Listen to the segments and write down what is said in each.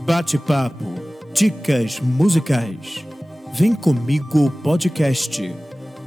Bate-papo, dicas musicais. Vem comigo podcast.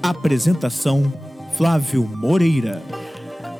Apresentação Flávio Moreira.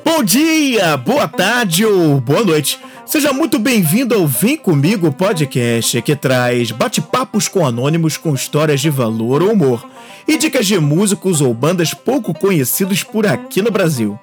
Bom dia, boa tarde ou boa noite. Seja muito bem-vindo ao Vem Comigo podcast, que traz bate-papos com anônimos com histórias de valor ou humor e dicas de músicos ou bandas pouco conhecidos por aqui no Brasil.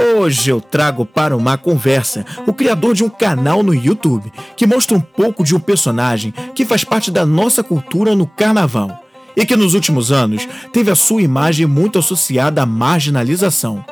Hoje eu trago para uma conversa o criador de um canal no YouTube que mostra um pouco de um personagem que faz parte da nossa cultura no carnaval e que nos últimos anos teve a sua imagem muito associada à marginalização.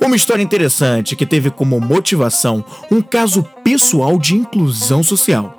Uma história interessante que teve como motivação um caso pessoal de inclusão social.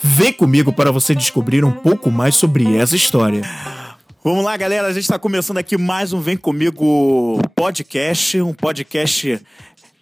Vem comigo para você descobrir um pouco mais sobre essa história. Vamos lá, galera. A gente está começando aqui mais um Vem Comigo podcast. Um podcast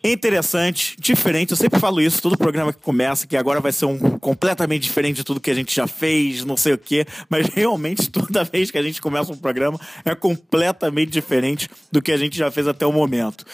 interessante, diferente. Eu sempre falo isso, todo programa que começa, que agora vai ser um completamente diferente de tudo que a gente já fez, não sei o quê. Mas realmente, toda vez que a gente começa um programa, é completamente diferente do que a gente já fez até o momento.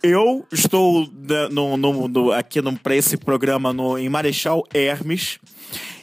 Eu estou no, no, no, aqui para esse programa em Marechal Hermes.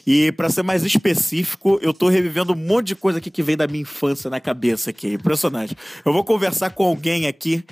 E para ser mais específico, eu tô revivendo um monte de coisa aqui que vem da minha infância na cabeça aqui. Impressionante. Eu vou conversar com alguém aqui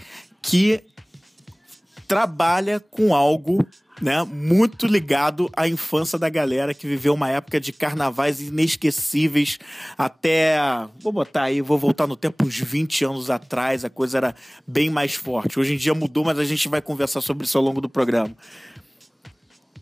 que trabalha com algo né, muito ligado à infância da galera que viveu uma época de carnavais inesquecíveis até, vou botar aí, vou voltar no tempo uns 20 anos atrás, a coisa era bem mais forte. Hoje em dia mudou, mas a gente vai conversar sobre isso ao longo do programa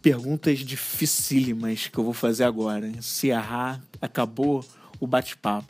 perguntas dificílimas que eu vou fazer agora. Se errar, acabou o bate-papo.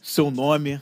Seu nome,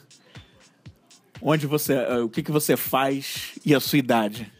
onde você, eh, o que, que você faz e a sua idade.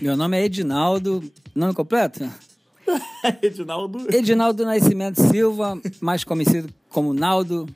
Meu nome é Edinaldo. Nome completo? Edinaldo. Edinaldo Nascimento Silva, mais conhecido como Naldo.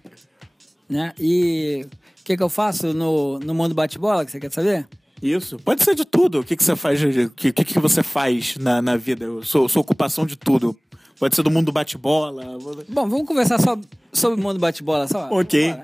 Né? E o que, que eu faço no, no mundo bate-bola, que você quer saber? Isso. Pode ser de tudo. O que, que você faz? O que, que, você faz na, na vida? Sua, sua ocupação de tudo. Pode ser do mundo bate-bola. Bom, vamos conversar só sobre o mundo bate-bola só. Ok.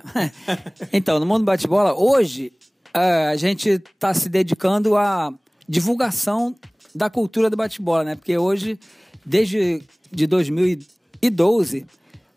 então, no mundo bate-bola, hoje a gente está se dedicando à divulgação da cultura do bate-bola, né? Porque hoje, desde de 2012,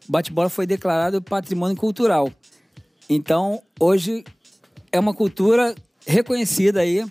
o bate-bola foi declarado patrimônio cultural. Então, hoje é uma cultura reconhecida aí,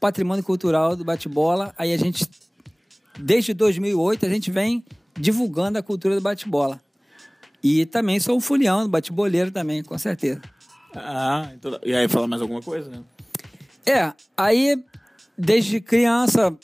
patrimônio cultural do bate-bola. Aí a gente, desde 2008, a gente vem divulgando a cultura do bate-bola. E também sou um fulião, bate-boleiro também, com certeza. Ah, então, e aí fala mais alguma coisa, né? É, aí desde criança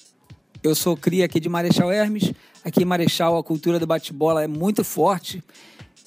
eu sou cria aqui de Marechal Hermes. Aqui em Marechal a cultura do bate-bola é muito forte.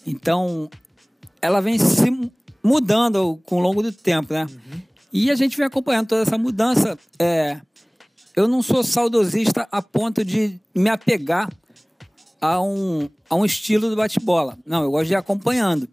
Então ela vem se mudando com o longo do tempo, né? Uhum. E a gente vem acompanhando toda essa mudança. É, eu não sou saudosista a ponto de me apegar a um, a um estilo do bate-bola. Não, eu gosto de ir acompanhando.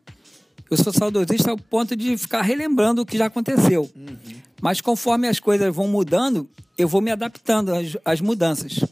Eu sou saudosista ao ponto de ficar relembrando o que já aconteceu. Uhum. Mas conforme as coisas vão mudando, eu vou me adaptando às, às mudanças.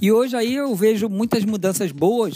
E hoje aí eu vejo muitas mudanças boas,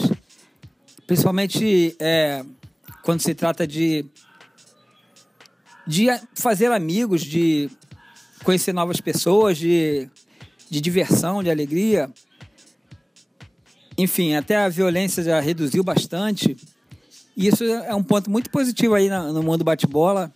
principalmente é, quando se trata de de fazer amigos, de conhecer novas pessoas, de, de diversão, de alegria. Enfim, até a violência já reduziu bastante. E isso é um ponto muito positivo aí no mundo bate-bola,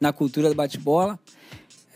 na cultura do bate-bola.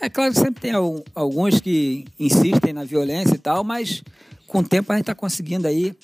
É claro que sempre tem alguns que insistem na violência e tal, mas com o tempo a gente está conseguindo aí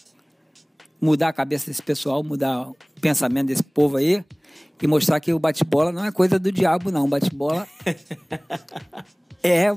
mudar a cabeça desse pessoal, mudar o pensamento desse povo aí e mostrar que o bate-bola não é coisa do diabo, não. O bate-bola é,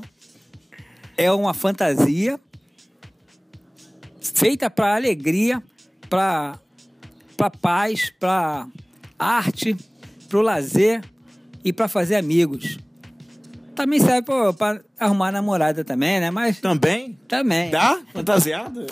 é uma fantasia feita para alegria, para paz, para arte, para o lazer e para fazer amigos. Também serve para arrumar namorada também, né? Mas também? Também. Dá? Fantasiado?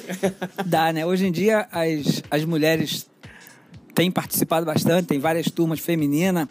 Dá, né? Hoje em dia as, as mulheres tem participado bastante, tem várias turmas femininas.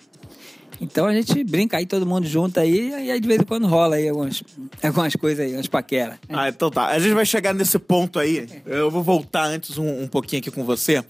Então a gente brinca aí, todo mundo junto aí, e aí de vez em quando rola aí algumas, algumas coisas aí, umas paqueras. Ah, então tá. A gente vai chegar nesse ponto aí. Eu vou voltar antes um, um pouquinho aqui com você.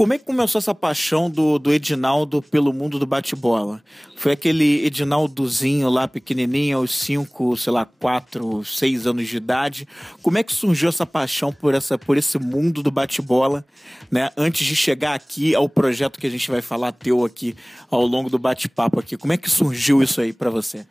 Como é que começou essa paixão do, do Edinaldo pelo mundo do bate-bola? Foi aquele Edinaldozinho lá pequenininho, aos 5, sei lá, 4, 6 anos de idade. Como é que surgiu essa paixão por, essa, por esse mundo do bate-bola, né? Antes de chegar aqui ao projeto que a gente vai falar teu aqui ao longo do bate-papo aqui. Como é que surgiu isso aí para você?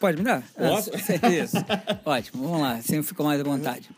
Pode me dar? Posso? Ah, certeza. Ótimo, vamos lá, sempre fico mais à vontade.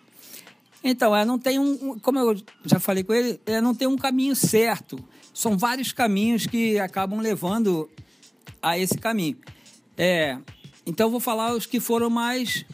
Então, é, não tem um, como eu já falei com ele, é, não tem um caminho certo. São vários caminhos que acabam levando a esse caminho. É, então, vou falar os que foram mais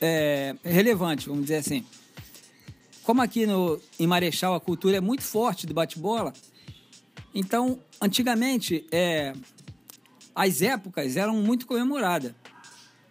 é, relevantes, vamos dizer assim. Como aqui no, em Marechal a cultura é muito forte do bate-bola, então, antigamente, é, as épocas eram muito comemoradas.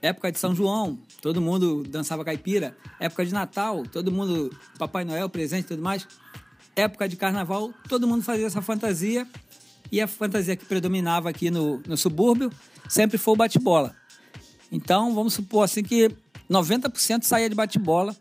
Época de São João, todo mundo dançava caipira. Época de Natal, todo mundo, Papai Noel, presente e tudo mais. Época de Carnaval, todo mundo fazia essa fantasia. E a fantasia que predominava aqui no, no subúrbio sempre foi o bate-bola. Então, vamos supor assim que 90% saía de bate-bola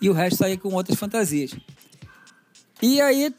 e o resto saía com outras fantasias. E aí,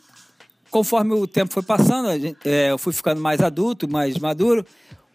conforme o tempo foi passando, é, eu fui ficando mais adulto, mais maduro,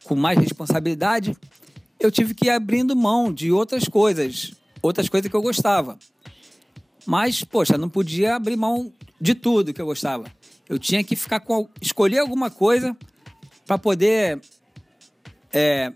com mais responsabilidade eu tive que ir abrindo mão de outras coisas, outras coisas que eu gostava. Mas, poxa, não podia abrir mão de tudo que eu gostava. Eu tinha que ficar com escolher alguma coisa para poder é,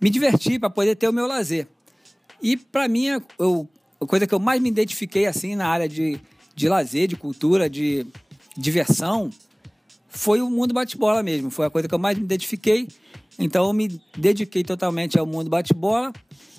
me divertir, para poder ter o meu lazer. E para mim, eu, a coisa que eu mais me identifiquei assim na área de, de lazer, de cultura, de diversão, foi o mundo bate-bola mesmo. Foi a coisa que eu mais me identifiquei então eu me dediquei totalmente ao mundo bate-bola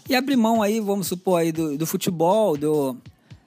e abri mão aí, vamos supor, aí do, do futebol, do,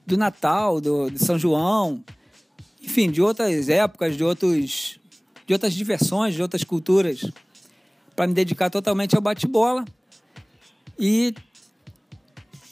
do Natal, do, São João, enfim, de outras épocas, de, outros, de outras diversões, de outras culturas, para me dedicar totalmente ao bate-bola. E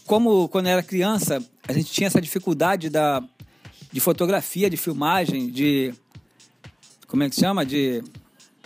como quando eu era criança, a gente tinha essa dificuldade da, de fotografia, de filmagem, de. Como é que se chama? De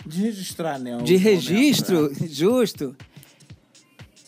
de registrar, né? De registro, momento, né? justo.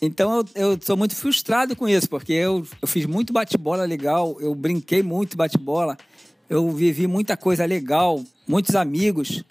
Então eu, eu sou muito frustrado com isso, porque eu, eu fiz muito bate-bola legal, eu brinquei muito bate-bola, eu vivi muita coisa legal, muitos amigos,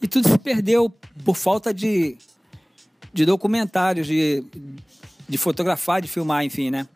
e tudo se perdeu por falta de, de documentários, de, de fotografar, de filmar, enfim, né?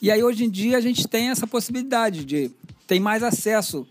E aí hoje em dia a gente tem essa possibilidade de tem mais acesso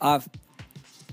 a,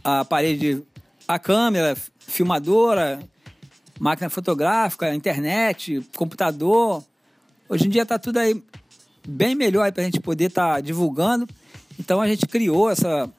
a parede a câmera, filmadora, máquina fotográfica, internet, computador. Hoje em dia está tudo aí bem melhor para a gente poder estar tá divulgando. Então a gente criou essa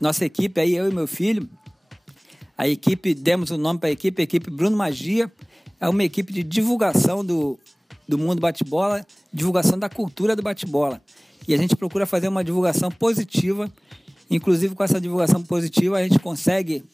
nossa equipe aí, eu e meu filho. A equipe, demos o um nome para a equipe, a equipe Bruno Magia. É uma equipe de divulgação do, do mundo bate-bola, divulgação da cultura do bate-bola. E a gente procura fazer uma divulgação positiva. Inclusive, com essa divulgação positiva, a gente consegue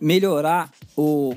melhorar o,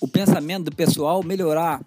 o pensamento do pessoal, melhorar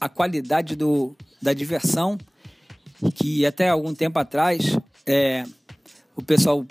a qualidade do, da diversão, que até algum tempo atrás é, o pessoal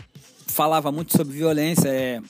falava muito sobre violência, é,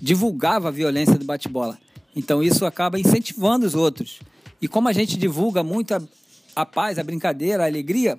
divulgava a violência do bate-bola. Então isso acaba incentivando os outros. E como a gente divulga muito a, a paz, a brincadeira, a alegria,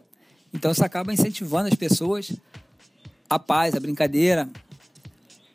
então isso acaba incentivando as pessoas a paz, a brincadeira,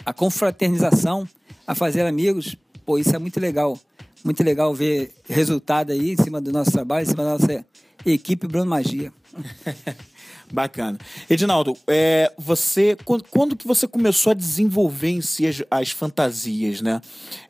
a confraternização, a fazer amigos. Pô, isso é muito legal. Muito legal ver resultado aí em cima do nosso trabalho, em cima da nossa equipe Bruno Magia. Bacana. Edinaldo, é, você quando, quando, que você começou a desenvolver em si as, as fantasias, né?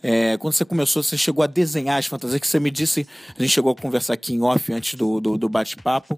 É, quando você começou, você chegou a desenhar as fantasias, que você me disse, a gente chegou a conversar aqui em off antes do, do, do bate-papo,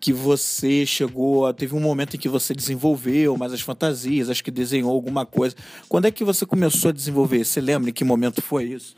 que você chegou, a, teve um momento em que você desenvolveu mais as fantasias, acho que desenhou alguma coisa. Quando é que você começou a desenvolver? Você lembra em que momento foi isso?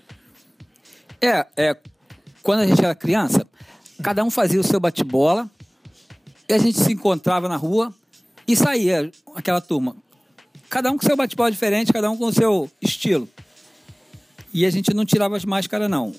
É, é quando a gente era criança, cada um fazia o seu bate-bola, e a gente se encontrava na rua e saía aquela turma. Cada um com seu bate-bola diferente, cada um com seu estilo. E a gente não tirava as máscaras, não.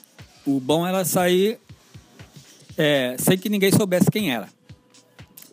O bom era sair é, sem que ninguém soubesse quem era.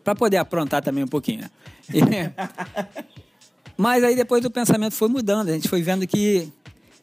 Para poder aprontar também um pouquinho? E, mas aí depois o pensamento foi mudando. A gente foi vendo que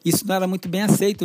isso não era muito bem aceito.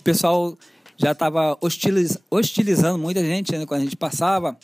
O pessoal já estava hostiliz, hostilizando muita gente né, quando a gente passava.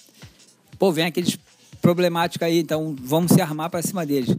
Pô, vem aqueles problemática aí, então vamos se armar para cima deles.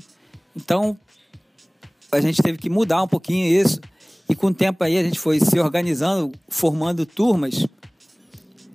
Então, a gente teve que mudar um pouquinho isso. E com o tempo aí a gente foi se organizando, formando turmas.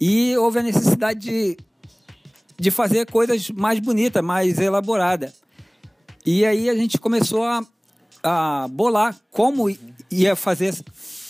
E houve a necessidade de, de fazer coisas mais bonitas, mais elaboradas. E aí a gente começou a, a bolar como ia fazer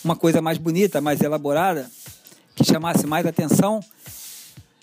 uma coisa mais bonita, mais elaborada, que chamasse mais atenção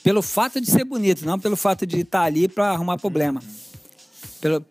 pelo fato de ser bonito, não pelo fato de estar ali para arrumar problema. Pelo,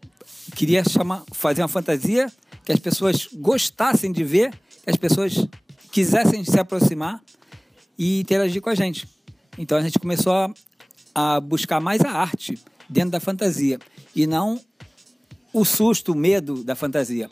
queria chamar, fazer uma fantasia que as pessoas gostassem de ver, que as pessoas quisessem se aproximar e interagir com a gente. Então a gente começou a, a buscar mais a arte dentro da fantasia e não o susto, o medo da fantasia.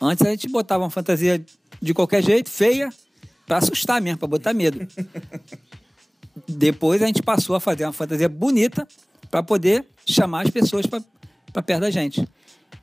Antes a gente botava uma fantasia de qualquer jeito, feia, para assustar mesmo, para botar medo. Depois a gente passou a fazer uma fantasia bonita para poder chamar as pessoas para perto da gente.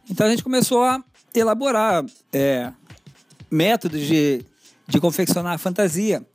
Então a gente começou a elaborar é, métodos de, de confeccionar a fantasia,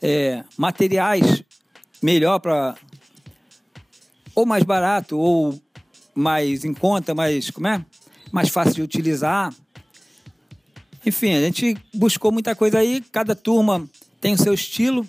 é, materiais melhor para ou mais barato ou mais em conta, mais como é, mais fácil de utilizar. Enfim, a gente buscou muita coisa aí. Cada turma tem o seu estilo.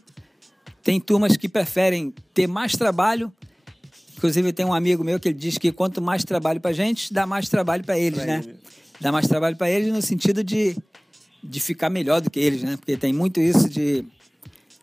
Tem turmas que preferem ter mais trabalho. Inclusive tem um amigo meu que ele diz que quanto mais trabalho para gente, dá mais trabalho para eles, pra né? Ele. Dá mais trabalho para eles no sentido de, de ficar melhor do que eles, né? Porque tem muito isso de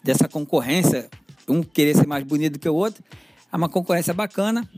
dessa concorrência, um querer ser mais bonito do que o outro. É uma concorrência bacana,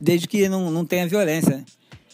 desde que não, não tenha violência.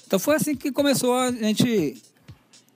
Então foi assim que começou a gente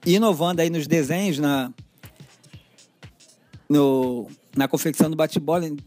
inovando aí nos desenhos, na, no, na confecção do bate-bola em,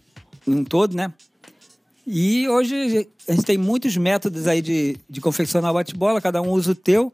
em um todo, né? E hoje a gente tem muitos métodos aí de, de confeccionar o bate-bola, cada um usa o teu.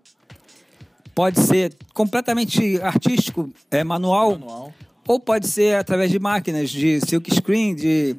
Pode ser completamente artístico, é manual, manual. ou pode ser através de máquinas, de silk screen, de,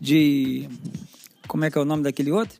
de. Como é que é o nome daquele outro?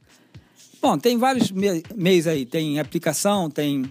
Bom, tem vários meios aí. Tem aplicação, tem.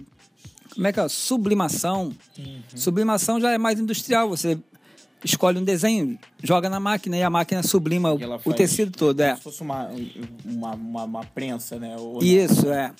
Como é que é? Sublimação. Uhum. Sublimação já é mais industrial. Você escolhe um desenho, joga na máquina e a máquina sublima o, o tecido todo. É. Como se fosse uma, uma, uma, uma prensa, né? Ou Isso, não. é.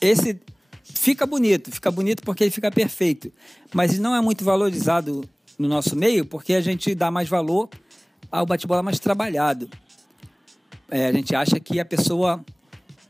Esse fica bonito, fica bonito porque ele fica perfeito. Mas não é muito valorizado no nosso meio porque a gente dá mais valor ao bate-bola mais trabalhado. É, a gente acha que a pessoa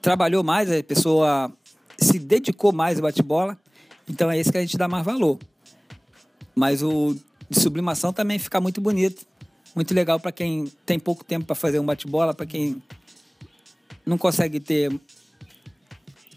trabalhou mais, a pessoa se dedicou mais ao bate-bola, então é esse que a gente dá mais valor. Mas o de sublimação também fica muito bonito. Muito legal para quem tem pouco tempo para fazer um bate-bola, para quem não consegue ter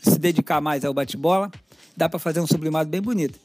se dedicar mais ao bate-bola, dá para fazer um sublimado bem bonito.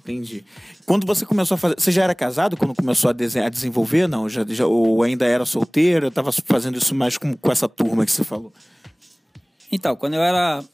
Entendi. Quando você começou a fazer. Você já era casado quando começou a, desenhar, a desenvolver? Não? Já, já, ou ainda era solteiro? Eu estava fazendo isso mais com, com essa turma que você falou? Então, quando eu era.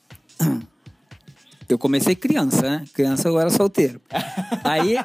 Eu comecei criança, né? Criança eu era solteiro. Aí.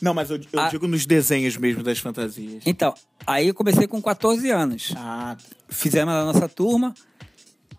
Não, mas eu, eu a... digo nos desenhos mesmo das fantasias. Então, aí eu comecei com 14 anos. Ah. Fizemos a nossa turma.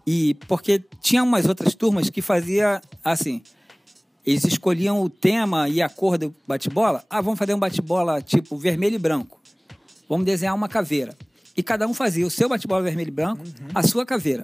E porque tinha umas outras turmas que fazia assim. Eles escolhiam o tema e a cor do bate-bola. Ah, vamos fazer um bate-bola tipo vermelho e branco. Vamos desenhar uma caveira. E cada um fazia o seu bate-bola vermelho e branco, uhum. a sua caveira.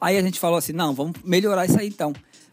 Aí a gente falou assim: não, vamos melhorar isso aí então.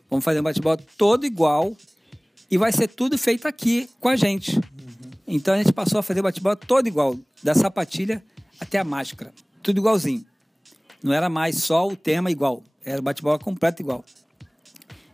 Vamos fazer um bate-bola todo igual, e vai ser tudo feito aqui com a gente. Uhum. Então a gente passou a fazer bate-bola todo igual, da sapatilha até a máscara, tudo igualzinho. Não era mais só o tema igual, era bate-bola completo igual.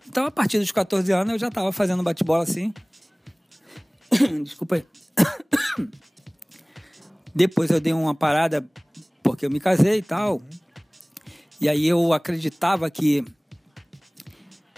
Então a partir dos 14 anos eu já estava fazendo bate-bola assim. Desculpa aí. Depois eu dei uma parada porque eu me casei e tal. E aí eu acreditava que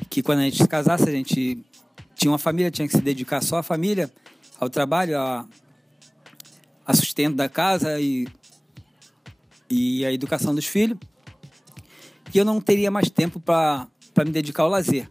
que quando a gente se casasse a gente tinha uma família, tinha que se dedicar só à família, ao trabalho, a, a sustento da casa e, e a educação dos filhos. E eu não teria mais tempo para me dedicar ao lazer.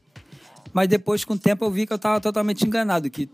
Mas depois, com o tempo, eu vi que eu estava totalmente enganado, que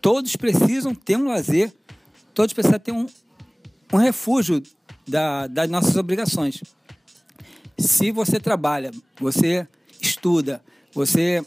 todos precisam ter um lazer, todos precisam ter um, um refúgio da, das nossas obrigações. Se você trabalha, você estuda, você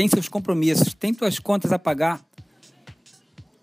tem seus compromissos, tem suas contas a pagar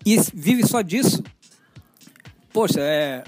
e vive só disso, poxa, é,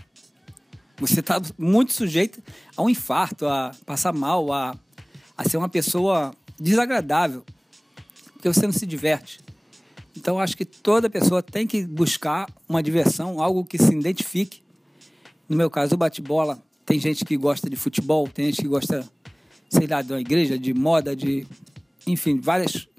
Você está muito sujeito a um infarto, a passar mal, a, a ser uma pessoa desagradável, porque você não se diverte. Então, acho que toda pessoa tem que buscar uma diversão, algo que se identifique. No meu caso, o bate-bola. Tem gente que gosta de futebol, tem gente que gosta, sei lá, de uma igreja, de moda, de. Enfim, várias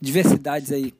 diversidades aí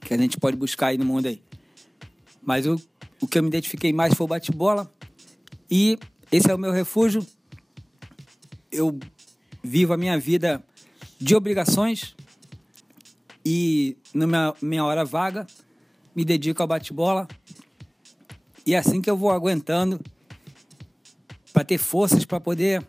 que a gente pode buscar aí no mundo aí. Mas o, o que eu me identifiquei mais foi o bate-bola. E esse é o meu refúgio. Eu vivo a minha vida de obrigações e na minha, minha hora vaga me dedico ao bate-bola. E é assim que eu vou aguentando para ter forças para poder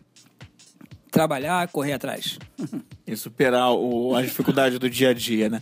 trabalhar, correr atrás. E superar o, as dificuldades do dia a dia, né?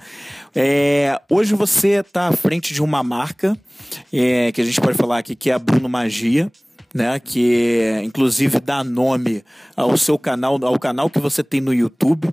É, hoje você está à frente de uma marca é, que a gente pode falar aqui que é a Bruno Magia né? Que inclusive dá nome ao seu canal, ao canal que você tem no YouTube,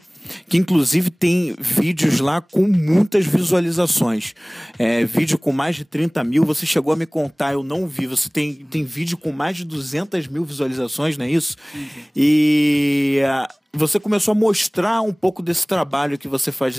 que inclusive tem vídeos lá com muitas visualizações. É, vídeo com mais de 30 mil, você chegou a me contar, eu não vi. Você tem, tem vídeo com mais de 200 mil visualizações, não é isso? Uhum. E uh, você começou a mostrar um pouco desse trabalho que você faz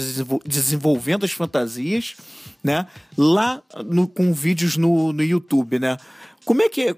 desenvolvendo as fantasias, né? Lá no, com vídeos no, no YouTube, né? Como é que,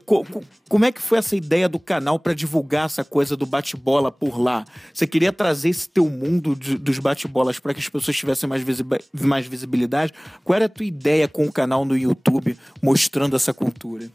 como é que foi essa ideia do canal para divulgar essa coisa do bate-bola por lá? Você queria trazer esse teu mundo de, dos bate-bolas para que as pessoas tivessem mais, mais visibilidade? Qual era a tua ideia com o canal no YouTube mostrando essa cultura?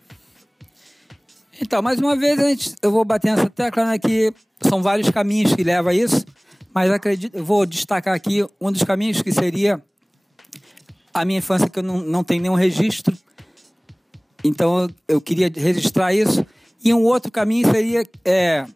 Então, mais uma vez, gente, eu vou bater nessa tecla né, que são vários caminhos que levam a isso, mas acredito, eu vou destacar aqui um dos caminhos que seria a minha infância, que eu não, não tenho nenhum registro, então eu queria registrar isso. E um outro caminho seria é,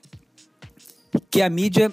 que a mídia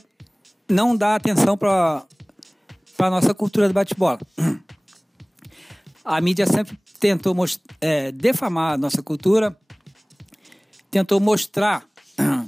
não dá atenção para a nossa cultura do bate-bola. A mídia sempre tentou é, defamar a nossa cultura, tentou mostrar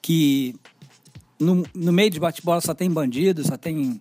que no, no meio de bate-bola só tem bandido, só tem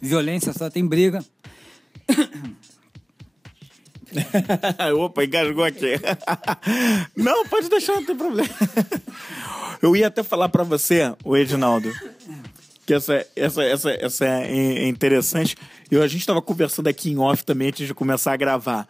violência, só tem briga. Opa, engasgou aqui. não, pode deixar, não tem problema. Eu ia até falar para você, o Edinaldo, que essa, essa, essa, essa é interessante. Eu, a gente estava conversando aqui em off também antes de começar a gravar.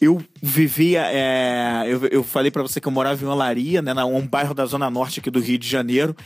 Eu vivia. É, eu, eu falei para você que eu morava em Olaria, né, um bairro da Zona Norte aqui do Rio de Janeiro.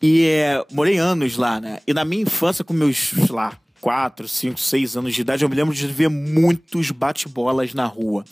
E é, morei anos lá, né? E na minha infância, com meus, lá, 4, 5, 6 anos de idade, eu me lembro de ver muitos bate-bolas na rua.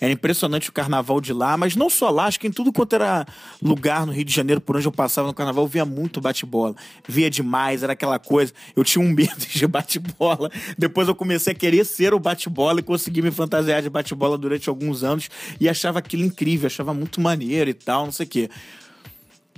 Era impressionante o carnaval de lá, mas não só lá, acho que em tudo quanto era lugar no Rio de Janeiro, por onde eu passava no carnaval, eu via muito bate-bola. Via demais, era aquela coisa. Eu tinha um medo de bate-bola. Depois eu comecei a querer ser o bate-bola e consegui me fantasiar de bate-bola durante alguns anos e achava aquilo incrível, achava muito maneiro e tal, não sei o quê.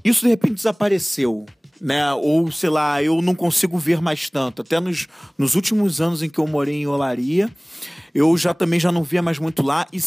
Isso de repente desapareceu né? Ou, sei lá, eu não consigo ver mais tanto. Até nos, nos últimos anos em que eu morei em Olaria, eu já também já não via mais muito lá. E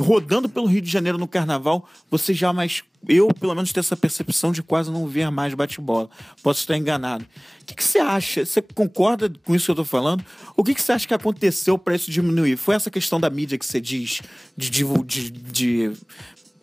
rodando pelo Rio de Janeiro no carnaval, você já mais. Eu, pelo menos, tenho essa percepção de quase não ver mais bate-bola. Posso estar enganado. O que, que, você acha? Você concorda com isso que eu estou falando? O que, que você acha que aconteceu para isso diminuir? Foi essa questão da mídia que você diz, de, de, de, de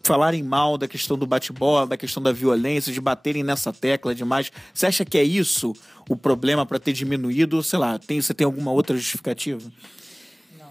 falarem mal da questão do bate-bola, da questão da violência, de baterem nessa tecla demais. Você acha que é isso o problema para ter diminuído? Sei lá, tem, você tem alguma outra justificativa?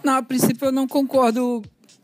Não, a princípio eu não concordo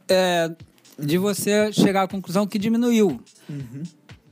é, de você chegar à conclusão que diminuiu. Uhum.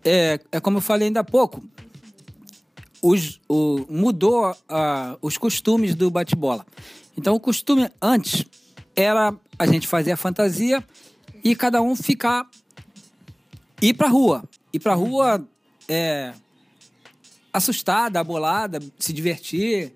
É, é como eu falei ainda há pouco. Os, o, mudou os costumes do bate-bola. Então, o costume antes era a gente fazer a fantasia e cada um ficar ir pra rua. Ir pra rua é, assustada, abolada, se divertir,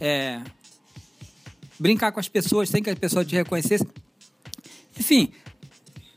é, brincar com as pessoas sem que as pessoas te reconhecessem. Enfim,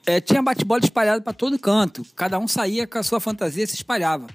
é, tinha bate-bola espalhado para todo canto. Cada um saía com a sua fantasia e se espalhava.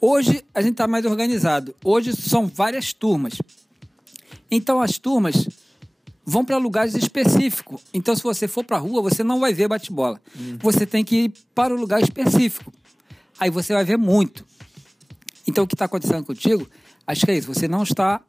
Hoje a gente está mais organizado. Hoje são várias turmas. Então as turmas vão para lugares específicos. Então, se você for para a rua, você não vai ver bate-bola. Uhum. Você tem que ir para o lugar específico. Aí você vai ver muito. Então, o que está acontecendo contigo, acho que é isso. Você não está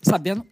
sabendo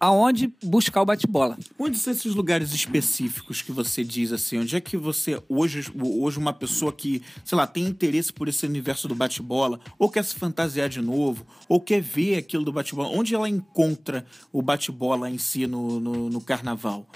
aonde buscar o bate-bola. Onde são esses lugares específicos que você diz assim? Onde é que você, hoje, hoje uma pessoa que, sei lá, tem interesse por esse universo do bate-bola, ou quer se fantasiar de novo, ou quer ver aquilo do bate-bola, onde ela encontra o bate-bola em si no, no, no carnaval?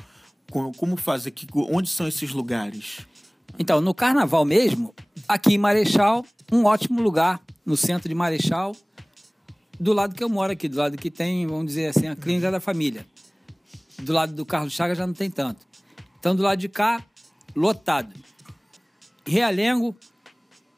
Como, como faz aqui? Onde são esses lugares? Então, no carnaval mesmo, aqui em Marechal, um ótimo lugar, no centro de Marechal, do lado que eu moro aqui, do lado que tem, vamos dizer assim, a clínica da família. Do lado do Carlos Chagas já não tem tanto. Então, do lado de cá, lotado. Realengo,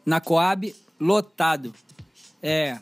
na Coab, lotado. É,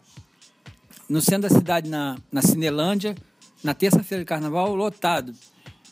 no centro da cidade, na, na Cinelândia, na terça-feira de carnaval, lotado.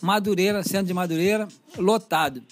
Madureira, centro de Madureira, lotado.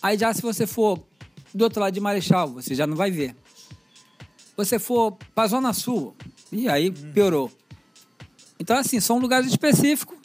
Aí já se você for do outro lado de Marechal, você já não vai ver. Você for para a Zona Sul, e aí piorou. Então, assim, são lugares específicos,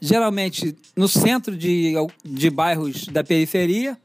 geralmente no centro de, de bairros da periferia,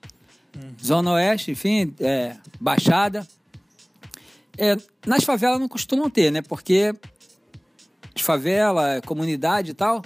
Zona Oeste, enfim, é, Baixada. É, nas favelas não costumam ter, né? Porque favela, comunidade e tal,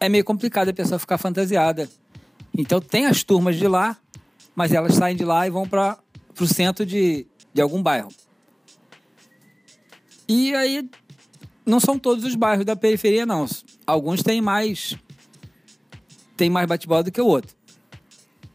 é meio complicado a pessoa ficar fantasiada. Então tem as turmas de lá, mas elas saem de lá e vão para o centro de, de algum bairro. E aí, não são todos os bairros da periferia, não. Alguns têm mais. Tem mais bate-bola do que o outro.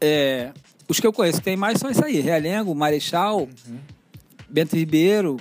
É, os que eu conheço que tem mais são isso aí: Realengo, Marechal, uhum. Bento Ribeiro,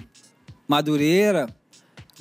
Madureira,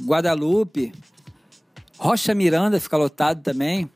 Guadalupe, Rocha Miranda fica lotado também.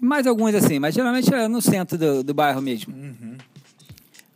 Mais alguns assim, mas geralmente é no centro do, do bairro mesmo. Uhum.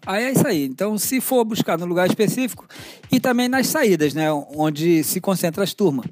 Aí é isso aí. Então, se for buscar no lugar específico e também nas saídas, né? Onde se concentra as turmas.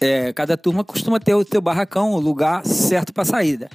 É, cada turma costuma ter o teu barracão, o lugar certo para saída.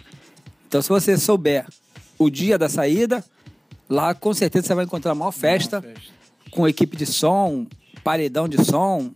Então, se você souber o dia da saída, lá com certeza você vai encontrar a maior festa, maior festa. com equipe de som, paredão de som,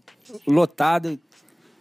lotado,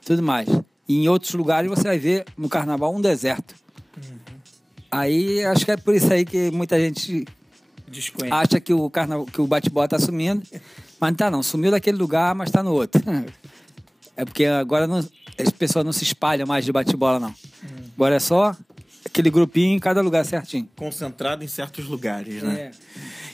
tudo mais. E em outros lugares você vai ver no carnaval um deserto. Uhum. Aí acho que é por isso aí que muita gente Acha que o, carna... que o bate-bola tá sumindo. Mas não tá não, sumiu daquele lugar, mas tá no outro. É porque agora não... as pessoas não se espalham mais de bate-bola, não. Hum. Agora é só aquele grupinho em cada lugar certinho. Concentrado em certos lugares, né?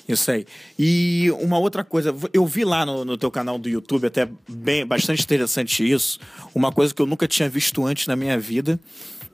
É. Isso aí. E uma outra coisa, eu vi lá no, no teu canal do YouTube, até bem, bastante interessante isso, uma coisa que eu nunca tinha visto antes na minha vida,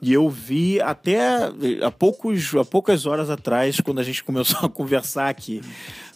e eu vi até há, poucos, há poucas horas atrás, quando a gente começou a conversar aqui.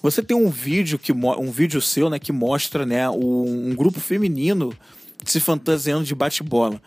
Você tem um vídeo que um vídeo seu, né, que mostra, né, um, um grupo feminino se fantasiando de bate-bola.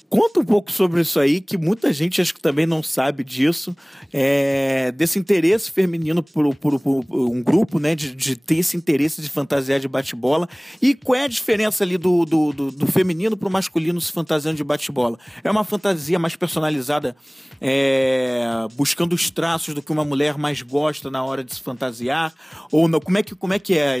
Conta um pouco sobre isso aí, que muita gente acho que também não sabe disso, é, desse interesse feminino por, por, por, um grupo, né? De, de, ter esse interesse de fantasiar de bate-bola. E qual é a diferença ali do, do, do, do feminino pro masculino se fantasiando de bate-bola? É uma fantasia mais personalizada, é, buscando os traços do que uma mulher mais gosta na hora de se fantasiar? Ou não? Como é que, como é, que é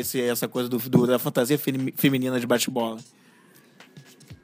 esse, essa coisa do, do da fantasia feminina de bate-bola?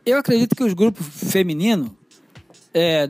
Eu acredito que os grupos femininos, é,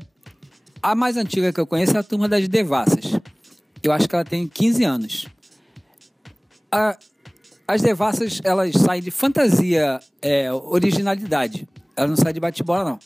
a mais antiga que eu conheço é a turma das Devassas. Eu acho que ela tem 15 anos. A, as Devassas, elas saem de fantasia, é, originalidade. Elas não saem de bate-bola, não.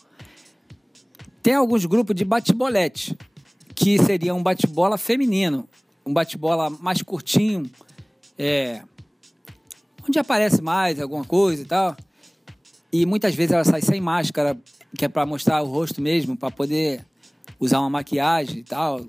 Tem alguns grupos de bate-bolete, que seria um bate-bola feminino. Um bate-bola mais curtinho, é, onde aparece mais alguma coisa e tal. E muitas vezes ela sai sem máscara, que é para mostrar o rosto mesmo, para poder usar uma maquiagem e tal,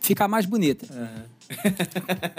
ficar mais bonita. Uhum.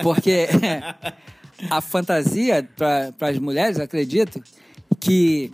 Porque a fantasia para as mulheres, acredito, que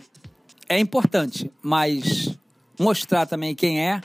é importante, mas mostrar também quem é.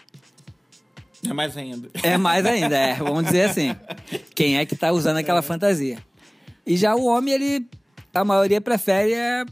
É mais ainda. É mais ainda, é. Vamos dizer assim. Quem é que está usando aquela fantasia. E já o homem, ele. A maioria prefere é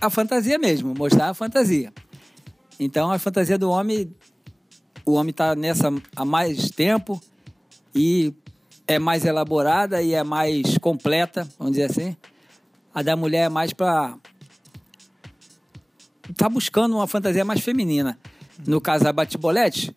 a fantasia mesmo, mostrar a fantasia. Então a fantasia do homem, o homem está nessa há mais tempo e é mais elaborada e é mais completa, vamos dizer assim. A da mulher é mais para tá buscando uma fantasia mais feminina. No caso da bate-bolete,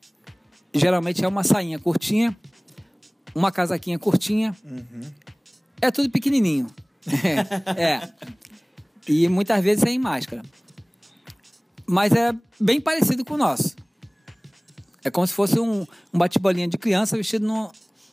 geralmente é uma sainha curtinha, uma casaquinha curtinha. Uhum. É tudo pequenininho. é. E muitas vezes sem máscara. Mas é bem parecido com o nosso. É como se fosse um, um bate-bolinha de criança vestido no,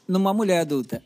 numa mulher adulta.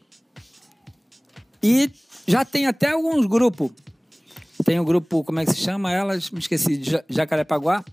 E já tem até alguns grupos. Tem o grupo, como é que se chama elas? Me esqueci, de Jacarepaguá,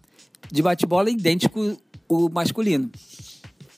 de bate-bola idêntico o masculino.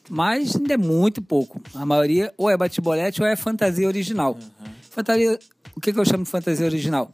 Mas ainda é muito pouco. A maioria ou é bate-bolete ou é fantasia original. Uhum. Fantasia, o que, que eu chamo de fantasia original?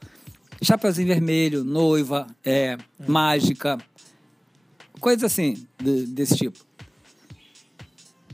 Chapeuzinho vermelho, noiva, é, uhum. mágica, coisas assim, de, desse tipo.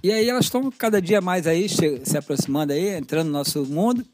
E aí elas estão cada dia mais aí, se aproximando aí, entrando no nosso mundo.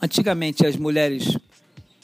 Antigamente as mulheres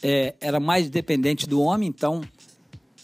é, eram mais dependentes do homem, então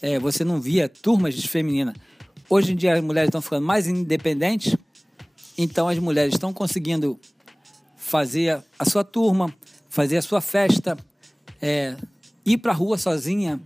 é, você não via turmas de feminina. Hoje em dia as mulheres estão ficando mais independentes, então as mulheres estão conseguindo fazer a sua turma, fazer a sua festa, é, ir para a rua sozinha.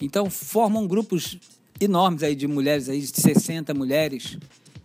Então formam grupos enormes aí de mulheres aí de 60 mulheres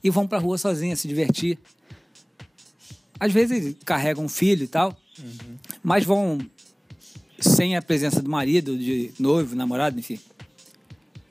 e vão para a rua sozinhas se divertir. Às vezes carregam um filho e tal, uhum. mas vão sem a presença do marido, de noivo, namorado, enfim.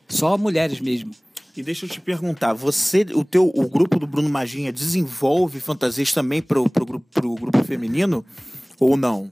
Só mulheres mesmo. E deixa eu te perguntar, você, o teu, o grupo do Bruno Maginha desenvolve fantasias também pro, pro, grupo, pro grupo feminino ou não?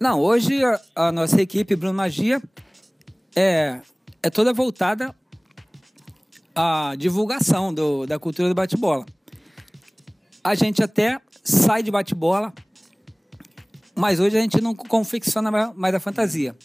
Não, hoje a, a nossa equipe Bruno Magia é, é toda voltada a divulgação do, da cultura do bate-bola. A gente até sai de bate-bola, mas hoje a gente não confecciona mais a fantasia.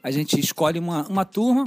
A gente escolhe uma, uma turma.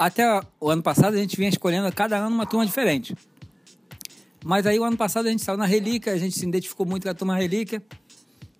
Até o ano passado a gente vinha escolhendo cada ano uma turma diferente. Mas aí o ano passado a gente saiu na Relíquia, a gente se identificou muito com a turma Relíquia.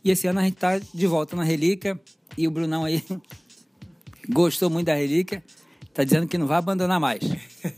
E esse ano a gente está de volta na Relíquia. E o Brunão aí gostou muito da Relíquia. Tá dizendo que não vai abandonar mais.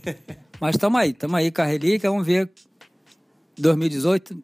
Mas estamos aí, estamos aí com a relíquia, vamos ver 2018.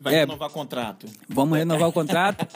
Vai é, renovar o contrato. Vamos renovar o contrato.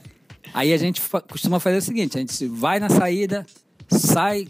aí a gente costuma fazer o seguinte: a gente vai na saída, sai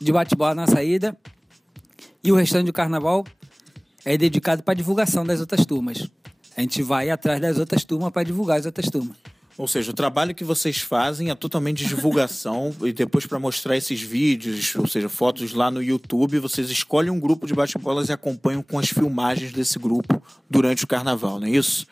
de bate-bola na saída, e o restante do carnaval é dedicado para divulgação das outras turmas. A gente vai atrás das outras turmas para divulgar as outras turmas. Ou seja, o trabalho que vocês fazem é totalmente de divulgação e depois para mostrar esses vídeos, ou seja, fotos lá no YouTube, vocês escolhem um grupo de bate-bolas e acompanham com as filmagens desse grupo durante o carnaval, não é isso?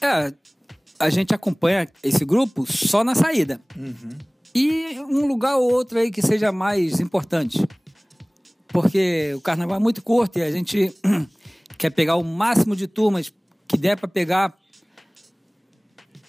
É, a gente acompanha esse grupo só na saída. Uhum. E um lugar ou outro aí que seja mais importante. Porque o carnaval é muito curto e a gente quer pegar o máximo de turmas que der para pegar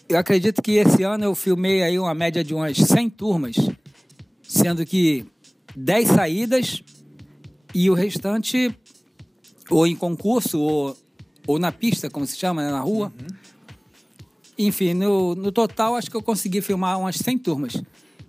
eu acredito que esse ano eu filmei aí uma média de umas 100 turmas, sendo que 10 saídas e o restante ou em concurso ou, ou na pista, como se chama, né, na rua. Uhum. Enfim, no, no total acho que eu consegui filmar umas 100 turmas.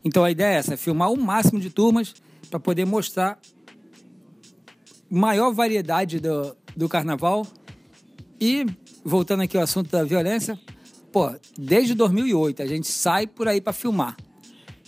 Então a ideia é essa, filmar o máximo de turmas para poder mostrar maior variedade do, do carnaval. E, voltando aqui ao assunto da violência, pô, desde 2008 a gente sai por aí para filmar.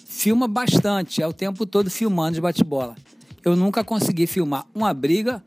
Filma bastante, é o tempo todo filmando de bate-bola. Eu nunca consegui filmar uma briga,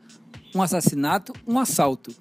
um assassinato, um assalto.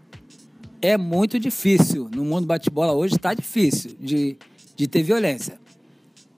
É muito difícil. No mundo bate-bola hoje está difícil de, de ter violência.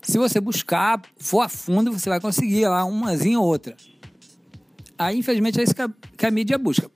Se você buscar, for a fundo, você vai conseguir lá umazinha ou outra. Aí, infelizmente, é isso que a, que a mídia busca.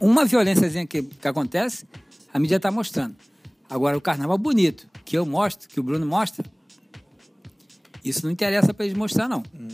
Uma violênciazinha que, que acontece, a mídia está mostrando. Agora, o carnaval bonito, que eu mostro, que o Bruno mostra, isso não interessa para eles mostrar, não. Uhum.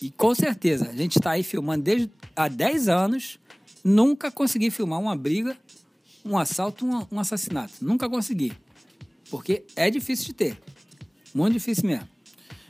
E com certeza, a gente está aí filmando desde há 10 anos, nunca consegui filmar uma briga, um assalto, um, um assassinato. Nunca consegui. Porque é difícil de ter. Muito difícil mesmo.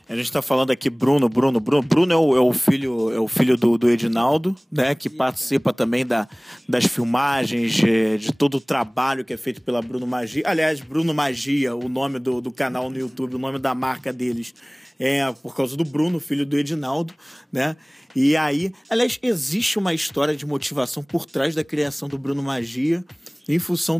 A gente está falando aqui Bruno, Bruno, Bruno. Bruno é o, é o filho, é o filho do, do, Edinaldo, né? Que participa também da, das filmagens, de, de, todo o trabalho que é feito pela Bruno Magia. Aliás, Bruno Magia, o nome do, do canal no YouTube, o nome da marca deles é por causa do Bruno, filho do Edinaldo, né? E aí, aliás, existe uma história de motivação por trás da criação do Bruno Magia em função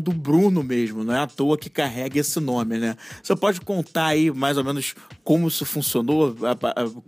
do Bruno mesmo, não é à toa que carrega esse nome, né? Você pode contar aí mais ou menos como isso funcionou,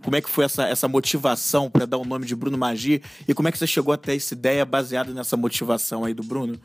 como é que foi essa, essa motivação para dar o nome de Bruno Magia e como é que você chegou até essa ideia baseada nessa motivação aí do Bruno?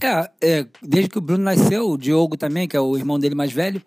É, é, desde que o Bruno nasceu, o Diogo também, que é o irmão dele mais velho,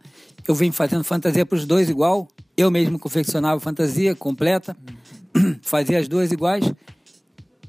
eu venho fazendo fantasia para os dois igual. Eu mesmo confeccionava fantasia completa, fazia as duas iguais.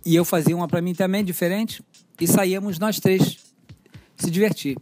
E eu fazia uma para mim também, diferente. E saíamos nós três se divertir.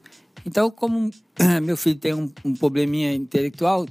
Então, como meu filho tem um, um probleminha intelectual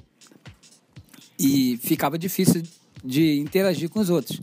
e ficava difícil de interagir com os outros,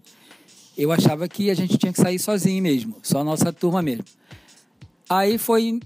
eu achava que a gente tinha que sair sozinho mesmo, só a nossa turma mesmo. Aí foi,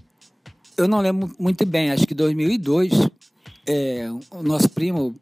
eu não lembro muito bem, acho que 2002, é, o nosso primo,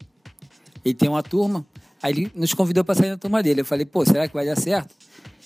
ele tem uma turma, aí ele nos convidou para sair na turma dele. Eu falei, pô, será que vai dar certo?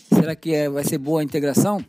Será que é, vai ser boa a integração?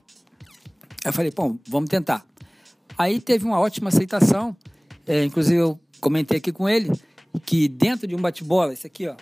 Eu falei, pô, vamos tentar. Aí teve uma ótima aceitação, é, inclusive eu comentei aqui com ele, que dentro de um bate-bola, isso aqui, ó,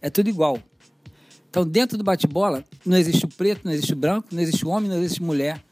é tudo igual. Então, dentro do bate-bola, não existe o preto, não existe o branco, não existe o homem, não existe mulher,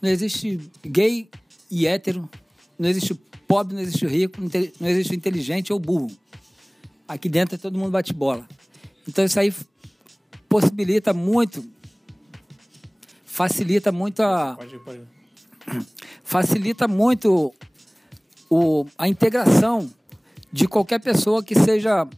não existe gay e hétero, não existe o pobre, não existe o rico, não existe o inteligente ou burro. Aqui dentro é todo mundo bate-bola. Então, isso aí possibilita muito, facilita muito a. Pode pode facilita muito o, a integração de qualquer pessoa que seja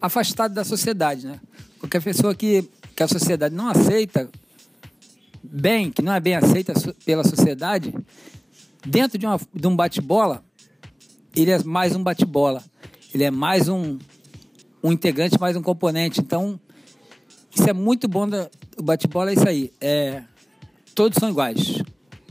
afastada da sociedade, né? Qualquer pessoa que, que a sociedade não aceita bem, que não é bem aceita pela sociedade, dentro de, uma, de um bate-bola, ele é mais um bate-bola. Ele é mais um, um integrante, mais um componente. Então, isso é muito bom do bate-bola, é isso aí. É, todos são iguais.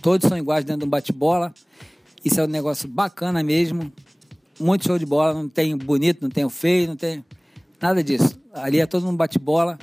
Todos são iguais dentro de um bate-bola. Isso é um negócio bacana mesmo. Muito show de bola. Não tem o bonito, não tem o feio, não tem nada disso. Ali é todo mundo bate-bola.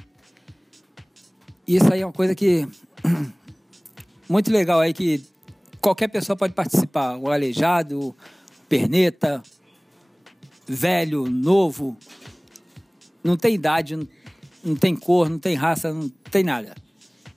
Isso aí é uma coisa que. Muito legal aí que qualquer pessoa pode participar. O aleijado, o perneta, velho, novo. Não tem idade, não tem cor, não tem raça, não tem nada.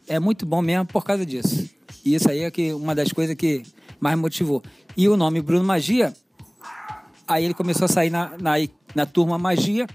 É muito bom mesmo por causa disso. E isso aí é que uma das coisas que mais motivou. E o nome Bruno Magia, aí ele começou a sair na, na, na turma Magia,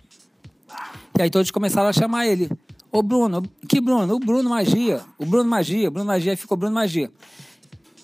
e aí todos começaram a chamar ele. Ô Bruno, que Bruno? O Bruno Magia, o Bruno Magia, o Bruno Magia, ficou Bruno Magia.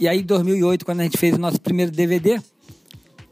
E aí em 2008, quando a gente fez o nosso primeiro DVD,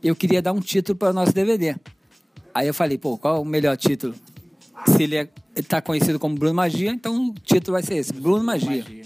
eu queria dar um título para o nosso DVD. Aí eu falei, pô, qual é o melhor título? Se ele é, está conhecido como Bruno Magia, então o título vai ser esse, Bruno Magia. Magia.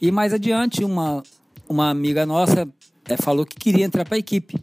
E mais adiante, uma, uma amiga nossa é, falou que queria entrar para a equipe.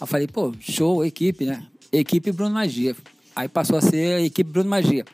Eu falei, pô, show, equipe, né? Equipe Bruno Magia. Aí passou a ser a equipe Bruno Magia.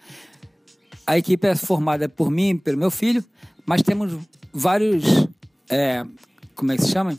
A equipe é formada por mim pelo meu filho, mas temos vários. É, como é que se chama?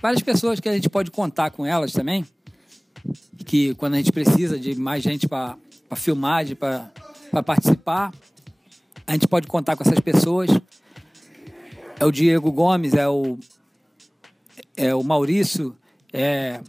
Várias pessoas que a gente pode contar com elas também. Que quando a gente precisa de mais gente para filmagem, para participar, a gente pode contar com essas pessoas é o Diego Gomes, é o, é o Maurício, é,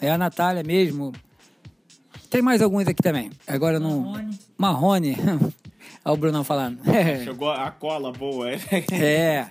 é a Natália mesmo. Tem mais alguns aqui também. Agora não. Marrone. Marrone. Olha o Brunão falando. Chegou a cola boa, é? é.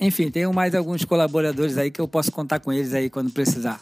Enfim, tenho mais alguns colaboradores aí que eu posso contar com eles aí quando precisar.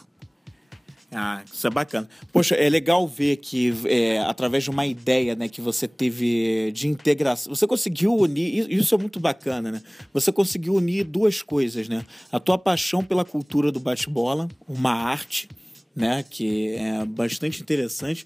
Ah, isso é bacana. Poxa, é legal ver que é, através de uma ideia né, que você teve de integração, você conseguiu unir, isso é muito bacana, né? Você conseguiu unir duas coisas, né? A tua paixão pela cultura do bate-bola, uma arte, né, que é bastante interessante,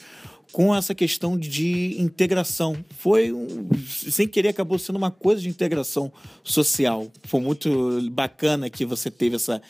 com essa questão de integração. Foi um, sem querer acabou sendo uma coisa de integração social. Foi muito bacana que você teve essa,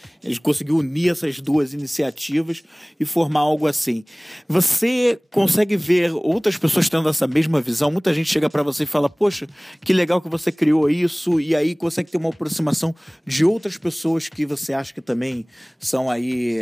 conseguiu unir essas duas iniciativas e formar algo assim. Você consegue ver outras pessoas tendo essa mesma visão? Muita gente chega para você e fala: "Poxa, que legal que você criou isso" e aí consegue ter uma aproximação de outras pessoas que você acha que também são aí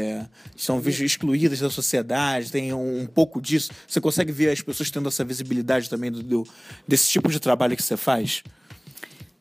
são excluídas da sociedade, tem um, um pouco disso. Você consegue ver as pessoas tendo essa visibilidade também do, do desse tipo de trabalho que você faz?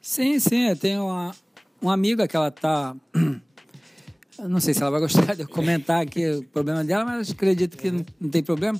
Sim, sim. Eu tenho uma, uma amiga que ela tá. Não sei se ela vai gostar de eu comentar aqui o problema dela, mas acredito que não, tem problema.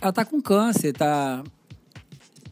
Ela tá com câncer, tá,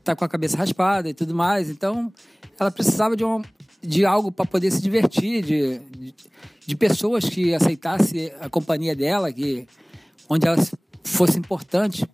tá com a cabeça raspada e tudo mais. Então, ela precisava de, um, de algo para poder se divertir, de, de, de, pessoas que aceitassem a companhia dela, que onde ela fosse importante.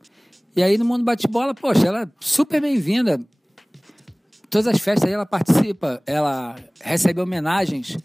E aí no mundo bate-bola, poxa, ela é super bem-vinda. Todas as festas aí ela participa, ela recebe homenagens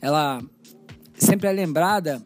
ela sempre é lembrada,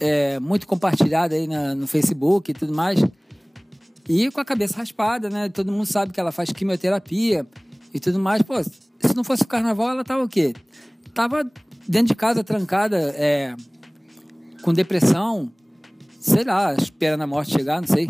é, muito compartilhada aí na, no Facebook e tudo mais. E com a cabeça raspada, né? Todo mundo sabe que ela faz quimioterapia e tudo mais. Pô, se não fosse o carnaval, ela tava o quê? Tava dentro de casa, trancada, é, com depressão, sei lá, esperando a morte chegar, não sei.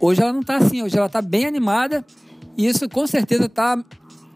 Hoje ela não tá assim, hoje ela tá bem animada e isso com certeza tá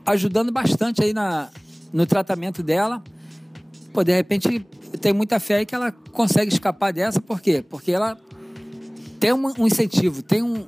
ajudando bastante aí na, no tratamento dela. Pô, de repente, eu tenho muita fé aí que ela consegue escapar dessa, por quê? Porque ela tem um, um incentivo, tem um,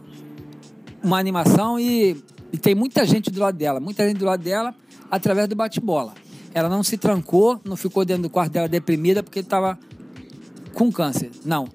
uma animação e, e, tem muita gente do lado dela, muita gente do lado dela através do bate-bola. Ela não se trancou, não ficou dentro do quarto dela deprimida porque estava com câncer. Não.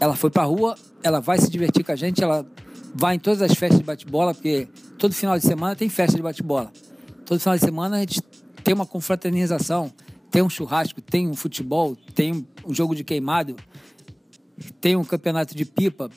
Ela foi pra rua, ela vai se divertir com a gente, ela vai em todas as festas de bate-bola, porque todo final de semana tem festa de bate-bola. Todo final de semana a gente tem uma confraternização, tem um churrasco, tem um futebol, tem um jogo de queimado, tem um campeonato de pipa,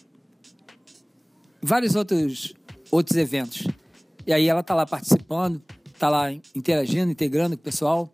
vários outros, outros eventos. E aí ela está lá participando, está lá interagindo, integrando com o pessoal,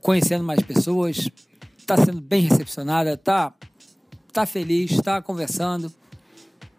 conhecendo mais pessoas, está sendo bem recepcionada, está tá feliz, está conversando.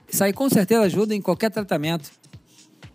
Isso aí com certeza ajuda em qualquer tratamento.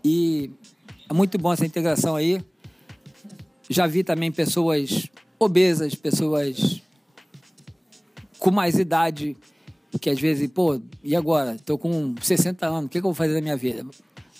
E é muito bom essa integração aí. Já vi também pessoas obesas, pessoas com mais idade, que às vezes, pô, e agora? Estou com 60 anos, o que, que eu vou fazer da minha vida?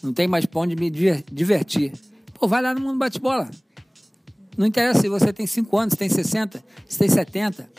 Não tem mais pão de me divertir. Pô, vai lá no mundo bate-bola. Não interessa se você tem 5 anos, se tem 60, se tem 70.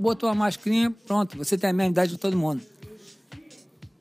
Botou a mascarinha, pronto, você tem a mesma idade de todo mundo.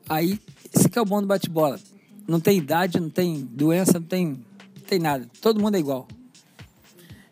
Aí, esse que é o bom do bate-bola. Não tem idade, não tem doença, não tem, não tem nada. Todo mundo é igual.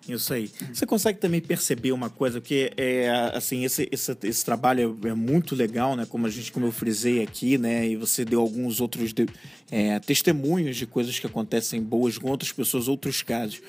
Isso aí. Você consegue também perceber uma coisa que é assim esse, esse, esse trabalho é, é muito legal, né? Como a gente como eu frisei aqui, né? E você deu alguns outros de, é, testemunhos de coisas que acontecem boas com outras pessoas, outros casos.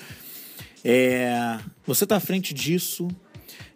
É, você está à frente disso,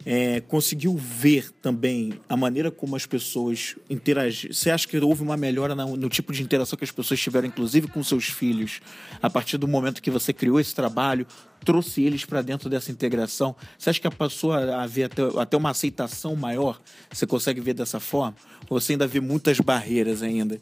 é, conseguiu ver também a maneira como as pessoas interagiram? Você acha que houve uma melhora no, no, tipo de interação que as pessoas tiveram, inclusive com seus filhos, a partir do momento que você criou esse trabalho, trouxe eles para dentro dessa integração? Você acha que passou a haver até, até uma aceitação maior? Você consegue ver dessa forma? Ou você ainda vê muitas barreiras ainda?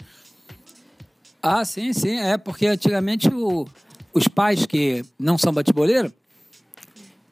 Ah, sim, sim. É porque antigamente o, os pais que não são bateboleiros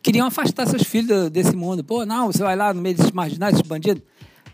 queriam afastar seus filhos desse mundo. Pô, não, você vai lá no meio desses marginais, desses bandidos.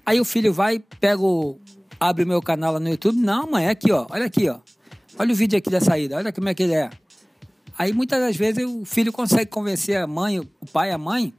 Aí o filho vai, pega o, abre o meu canal lá no YouTube. Não, mãe, é aqui, ó. Olha aqui, ó. Olha o vídeo aqui da saída. Olha como é que ele é. Aí muitas das vezes o filho consegue convencer a mãe, o pai, a mãe,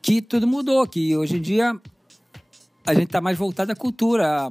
que tudo mudou, que hoje em dia a gente está mais voltado à cultura,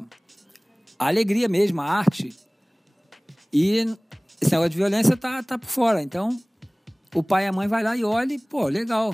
à, alegria mesmo, à arte. E esse negócio de violência tá, tá por fora. Então, o pai e a mãe vai lá e olha e, pô, legal.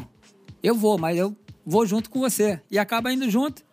Eu vou, mas eu vou junto com você. E acaba indo junto.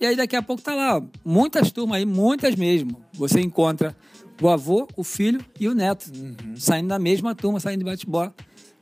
E aí daqui a pouco tá lá, muitas turmas aí, muitas mesmo. Você encontra o avô, o filho e o neto, uhum. saindo da mesma turma, saindo de bate-bola.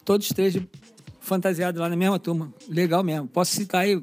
Todos três fantasiados lá na mesma turma. Legal mesmo. Posso citar aí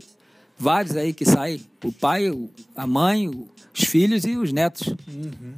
vários aí que saem. O pai, a mãe, os filhos e os netos. Uhum.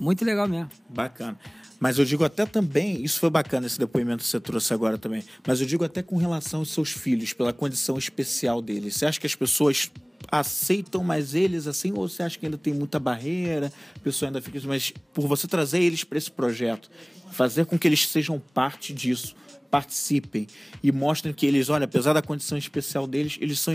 Muito legal mesmo. Bacana. Mas eu digo até também, isso foi bacana esse depoimento que você trouxe agora também, mas eu digo até com relação aos seus filhos, pela condição especial deles. Você acha que as pessoas aceitam mais eles assim, ou você acha que ainda tem muita barreira, a pessoa ainda fica. Mas por você trazer eles para esse projeto, fazer com que eles sejam parte disso, participem e mostrem que eles, olha, apesar da condição especial deles, eles são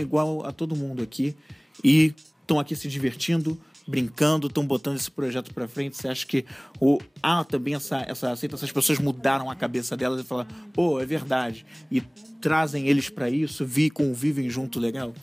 igual a todo mundo aqui e estão aqui se divertindo, brincando, estão botando esse projeto para frente? Você acha que o, há também essa, essa aceitação? Essas pessoas mudaram a cabeça delas e falaram, pô, é verdade. E trazem eles para isso, vi, convivem junto legal?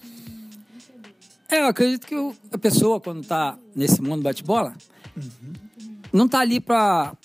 É, eu acredito que o, a pessoa, quando está nesse mundo bate-bola, uhum. não está ali para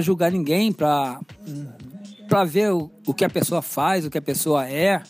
julgar ninguém, para uhum. ver o, o que a pessoa faz, o que a pessoa é.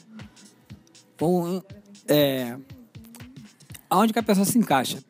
Ou, é, aonde que a pessoa se encaixa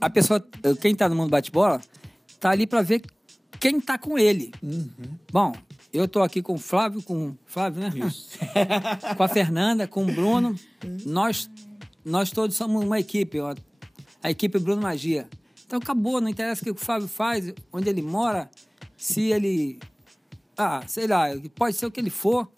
a pessoa, quem tá no mundo bate-bola, tá ali para ver quem tá com ele. Uhum. Bom, eu tô aqui com o Flávio, com Flávio, né? com a Fernanda, com o Bruno. Uhum. Nós, nós todos somos uma equipe, ó, a equipe Bruno Magia. Então acabou, não interessa o que o Flávio faz, onde ele mora, se ele. Ah, sei lá, pode ser o que ele for.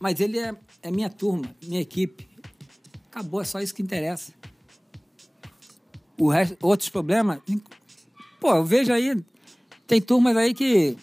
mas ele é, é minha turma, minha equipe. Acabou, é só isso que interessa. O resto, outros problemas. Pô, eu vejo aí, tem turmas aí que.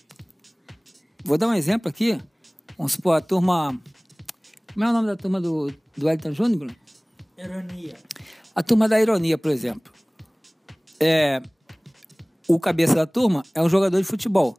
Vou dar um exemplo aqui. Vamos supor, a turma. Como é o nome da turma do, do Elton Júnior? Ironia. A turma da ironia, por exemplo. É, o cabeça da turma é um jogador de futebol.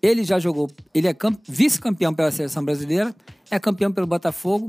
Ele já jogou, ele é vice-campeão pela seleção brasileira, é campeão pelo Botafogo,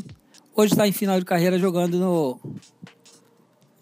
hoje está em final de carreira jogando no,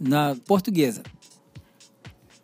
na portuguesa.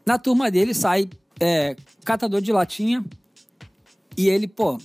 Na turma dele sai é, catador de latinha e ele, pô,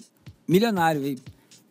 milionário,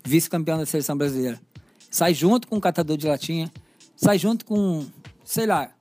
vice-campeão da seleção brasileira. Sai junto com o catador de latinha, sai junto com, sei lá,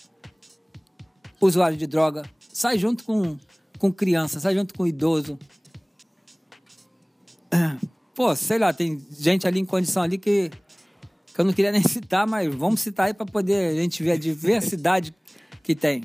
usuário de droga, sai junto com, com criança, sai junto com idoso. Pô, sei lá, tem gente ali em condição ali que, que eu não queria nem citar, mas vamos citar aí para poder a gente ver a diversidade que tem.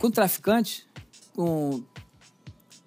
Com traficante, com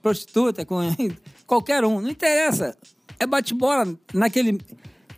prostituta, com qualquer um, não interessa. É bate-bola. Naquele,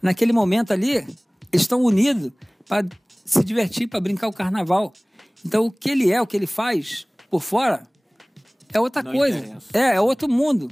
naquele momento ali, eles estão unidos para se divertir, para brincar o carnaval. Então, o que ele é, o que ele faz por fora, é outra não coisa. É, é outro mundo.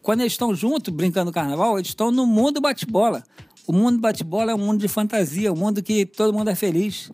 Quando eles estão juntos brincando carnaval, eles estão no mundo bate-bola. O mundo bate-bola é um mundo de fantasia, um mundo que todo mundo é feliz,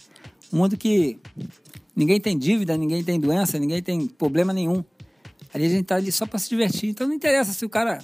um mundo que ninguém tem dívida, ninguém tem doença, ninguém tem problema nenhum. Ali a gente tá ali só para se divertir. Então não interessa se o cara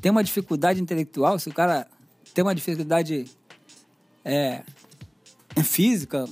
tem uma dificuldade intelectual, se o cara tem uma dificuldade é, física,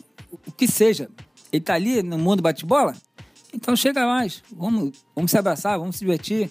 o que seja. Ele tá ali no mundo bate-bola, então chega mais. Vamos, vamos se abraçar, vamos se divertir.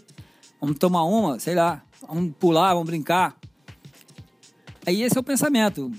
Vamos tomar uma, sei lá, vamos pular, vamos brincar. Aí esse é o pensamento.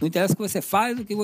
Não interessa o que você faz, o que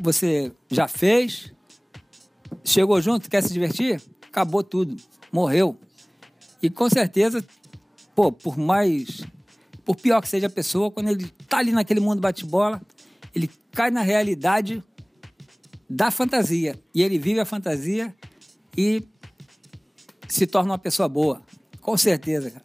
você já fez. Chegou junto, quer se divertir? Acabou tudo. Morreu. E com certeza, pô, por mais. Por pior que seja a pessoa, quando ele tá ali naquele mundo bate-bola, ele cai na realidade da fantasia. E ele vive a fantasia e se torna uma pessoa boa. Com certeza, cara.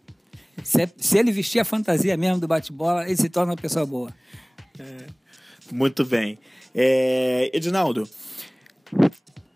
Se, se ele vestir a fantasia mesmo do bate-bola, ele se torna uma pessoa boa. É, muito bem. É, Edinaldo,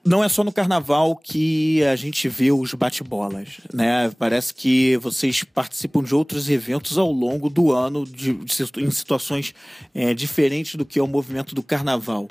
não é só no carnaval que a gente vê os bate-bolas, né? Parece que vocês participam de outros eventos ao longo do ano, de, de em situações é, diferentes do que é o movimento do carnaval.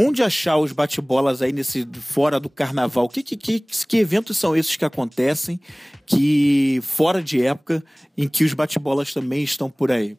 Onde achar os bate-bolas aí nesse fora do carnaval? Que, que, que, que eventos são esses que acontecem que fora de época em que os bate-bolas também estão por aí?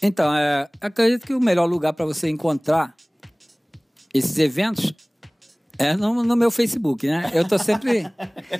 Então, é, acredito que o melhor lugar para você encontrar esses eventos é no, no, meu Facebook, né? Eu tô sempre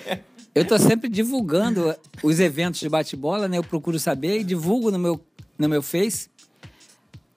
eu tô sempre divulgando os eventos de bate-bola, né? Eu procuro saber e divulgo no meu no meu Face.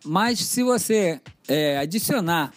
Mas se você é, adicionar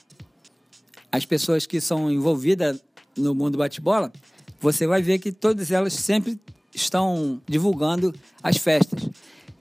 as pessoas que são envolvidas no mundo bate-bola, você vai ver que todas elas sempre estão divulgando as festas.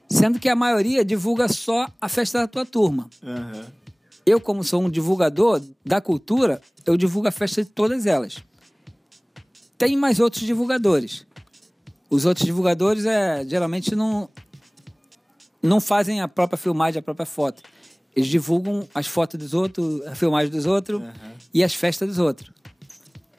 Sendo que a maioria divulga só a festa da tua turma. Uhum. Eu, como sou um divulgador da cultura, eu divulgo a festa de todas elas. Tem mais outros divulgadores. Os outros divulgadores é, geralmente não, não fazem a própria filmagem, a própria foto. Eles divulgam as fotos dos outros, a filmagem dos outros uhum. e as festas dos outros.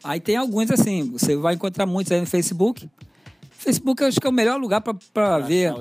Aí tem alguns assim, você vai encontrar muitos aí no Facebook. Facebook eu acho que é o melhor lugar para ver,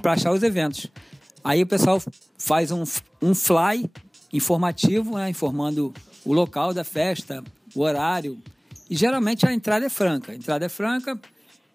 para achar os eventos. Aí o pessoal faz um, um fly informativo, né, informando o local da festa, o horário. E geralmente a entrada é franca. A entrada é franca,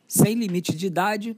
sem limite de idade,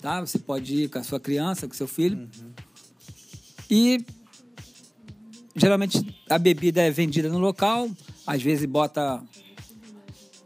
tá? Você pode ir com a sua criança, com seu filho. Uhum. E geralmente a bebida é vendida no local, às vezes bota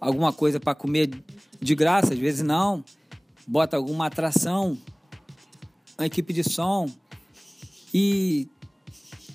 alguma coisa para comer de graça, às vezes não. Bota alguma atração, uma equipe de som. E,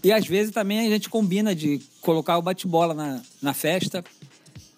e às vezes também a gente combina de colocar o bate-bola na, na festa.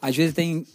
Às vezes tem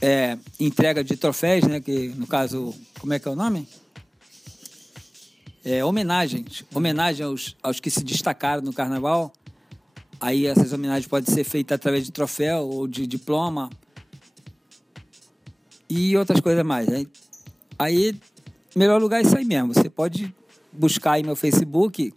é, entrega de troféus, né? Que no caso, como é que é o nome? É, homenagens. Homenagem aos, aos que se destacaram no carnaval. Aí essas homenagens podem ser feitas através de troféu ou de diploma e outras coisas mais. Aí, aí melhor lugar é isso aí mesmo. Você pode buscar aí meu Facebook,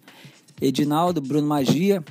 Edinaldo, Bruno Magia.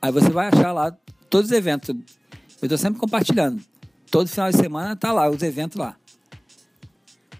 Aí você vai achar lá todos os eventos. Eu estou sempre compartilhando. Todo final de semana tá lá, os eventos lá.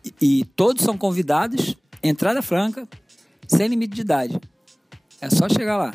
E, e todos são convidados, entrada franca, sem limite de idade. É só chegar lá.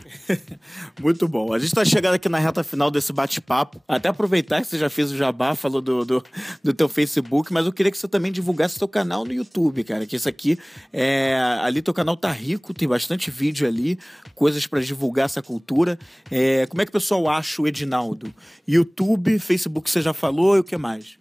Muito bom. A gente está chegando aqui na reta final desse bate-papo. Até aproveitar que você já fez o jabá, falou do, do, do, teu Facebook, mas eu queria que você também divulgasse teu canal no YouTube, cara. Que isso aqui é. Ali teu canal tá rico, tem bastante vídeo ali, coisas para divulgar essa cultura. É, como é que o pessoal acha o Edinaldo? YouTube, Facebook você já falou e o que mais?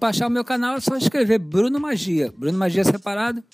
Para achar o meu canal é só escrever Bruno Magia. Bruno Magia separado.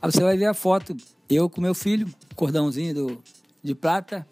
Aí você vai ver a foto eu com meu filho, cordãozinho do, de prata,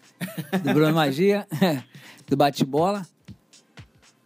do Bruno Magia, do bate-bola.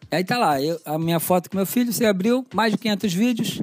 Aí tá lá, eu, a minha foto com meu filho, você abriu, mais de 500 vídeos,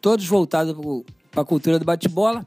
todos voltados para a cultura do bate-bola.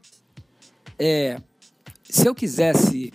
É, se eu quisesse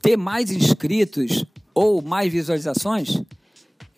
ter mais inscritos ou mais visualizações,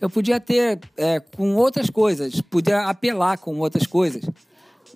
eu podia ter é, com outras coisas, podia apelar com outras coisas.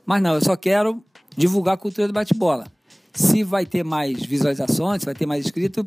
Mas não, eu só quero divulgar a cultura do bate-bola. Se vai ter mais visualizações, se vai ter mais inscrito,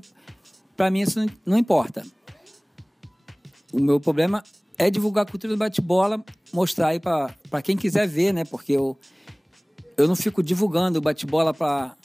para mim isso não importa. O meu problema é divulgar a cultura do bate-bola, mostrar aí para quem quiser ver, né? Porque eu, eu não fico divulgando o bate-bola para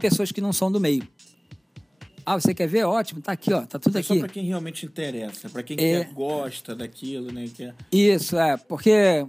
pessoas que não são do meio. Ah, você quer ver? Ótimo, tá aqui, ó, tá tudo é aqui. Só para quem realmente interessa, para quem é... quer, gosta daquilo, né? Quer... Isso, é, porque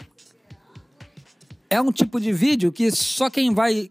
é um tipo de vídeo que só quem vai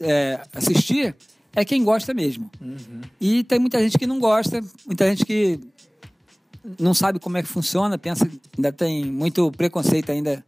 é, assistir é quem gosta mesmo. Uhum. E tem muita gente que não gosta, muita gente que não sabe como é que funciona, pensa ainda tem muito preconceito ainda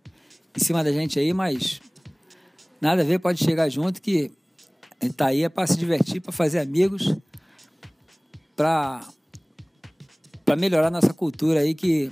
em cima da gente aí, mas nada a ver, pode chegar junto que está aí é para se divertir, para fazer amigos, para para melhorar nossa cultura aí que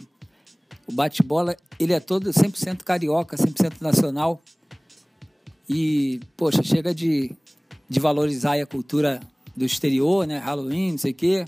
o bate-bola, ele é todo 100% carioca, 100% nacional. E, poxa, chega de, de valorizar a cultura do exterior, né? Halloween, não sei o quê.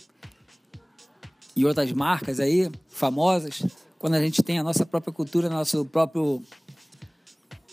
E outras marcas aí, famosas. Quando a gente tem a nossa própria cultura, nosso próprio...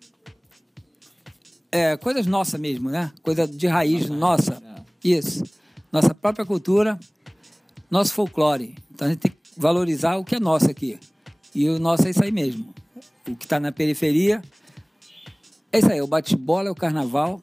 É, coisas nossas mesmo, né? Coisa de raiz nossa. Isso. Nossa própria cultura, nosso folclore. Então a gente tem que valorizar o que é nosso aqui. E o nosso é isso aí mesmo. O que está na periferia é isso aí, o bate-bola, é o carnaval.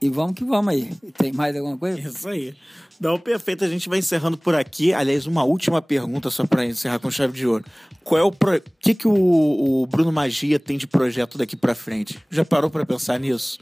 E vamos que vamos aí. Tem mais alguma coisa? Isso aí. Não, perfeito. A gente vai encerrando por aqui. Aliás, uma última pergunta só para encerrar com chave de ouro. Qual é o pro... que que o, o Bruno Magia tem de projeto daqui para frente? Já parou para pensar nisso?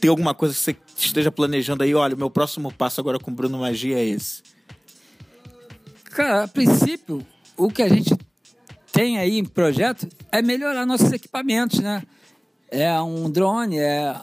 Tem alguma coisa que você esteja planejando aí? Olha, o meu próximo passo agora com o Bruno Magia é esse. Cara, a princípio, o que a gente tem aí em projeto é melhorar nossos equipamentos, né? É um drone, é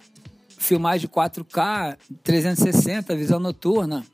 filmagem 4K, 360, visão noturna.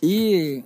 E,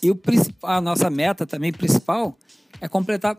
e o principal, a nossa meta também principal é completar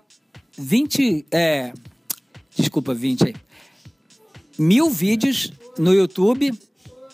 20, é, desculpa, 20 aí, mil vídeos no YouTube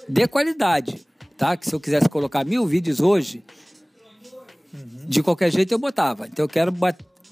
de qualidade, tá? Que se eu quisesse colocar mil vídeos hoje, de qualquer jeito eu botava. Então eu quero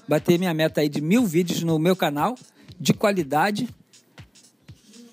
bater minha meta aí de mil vídeos no meu canal, de qualidade.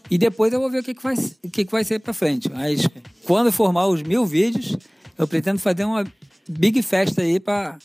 E depois eu vou ver o que, que, vai, o que, que vai ser para frente. Mas quando formar os mil vídeos, eu pretendo fazer uma big festa aí para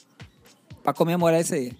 comemorar isso aí.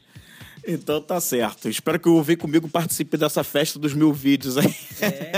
Então tá certo. Espero que o Vem Comigo participe dessa festa dos mil vídeos aí. É.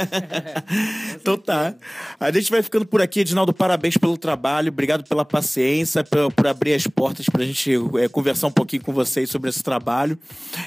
então tá. A gente vai ficando por aqui, Edinaldo. Parabéns pelo trabalho. Obrigado pela paciência, por, por abrir as portas pra gente é, conversar um pouquinho com vocês sobre esse trabalho.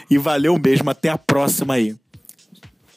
E valeu mesmo. Até a próxima aí.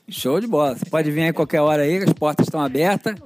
Show de bola. Você pode vir aí qualquer hora aí, as portas estão abertas.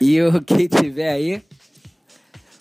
E o que tiver aí,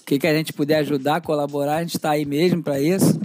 o que, que a gente puder ajudar, colaborar, a gente está aí mesmo para isso.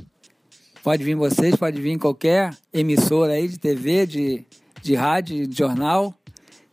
Pode vir vocês, pode vir qualquer emissora aí de TV, de, de rádio, de jornal.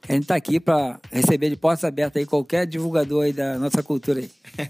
A gente está aqui para receber de portas abertas aí qualquer divulgador aí da nossa cultura aí.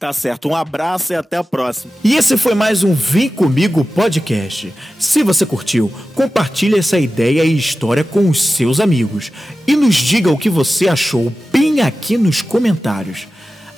tá certo. Um abraço e até a próxima. E esse foi mais um Vem Comigo podcast. Se você curtiu, compartilhe essa ideia e história com os seus amigos e nos diga o que você achou bem aqui nos comentários.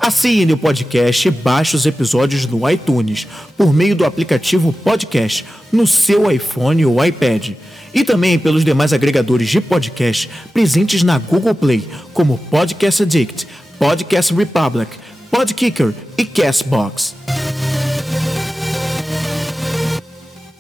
Assine o podcast e baixe os episódios no iTunes por meio do aplicativo Podcast no seu iPhone ou iPad. E também pelos demais agregadores de podcast presentes na Google Play, como Podcast Addict, Podcast Republic, Podkicker e Castbox.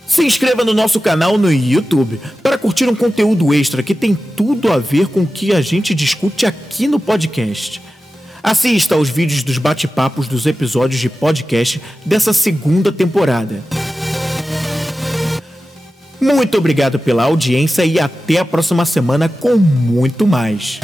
Se inscreva no nosso canal no YouTube para curtir um conteúdo extra que tem tudo a ver com o que a gente discute aqui no podcast. Assista aos vídeos dos bate-papos dos episódios de podcast dessa segunda temporada. Muito obrigado pela audiência e até a próxima semana com muito mais.